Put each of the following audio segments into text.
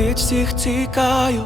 від всіх тікаю,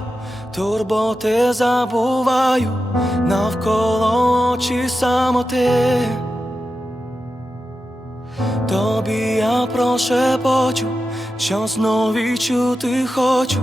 турботи забуваю, навколо очі самоти. Тобі я прошепочу, що знов відчути хочу,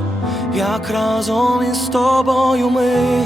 як разом із тобою ми.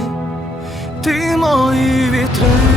Ти мої вітрила,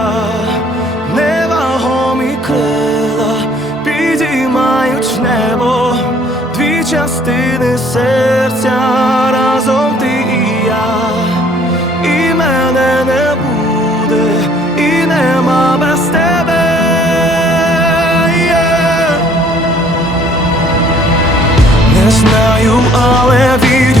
але вірю,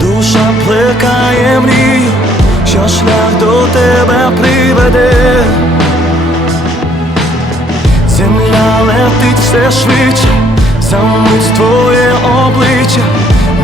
душа плекає мрію, що шлях до тебе приведе. Земля летить все швидше, замить твоє обличчя,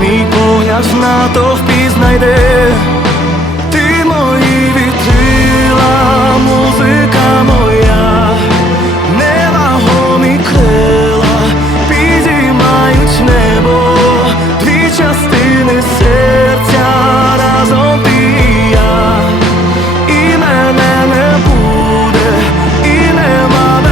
мій погляд в натовпі знайде.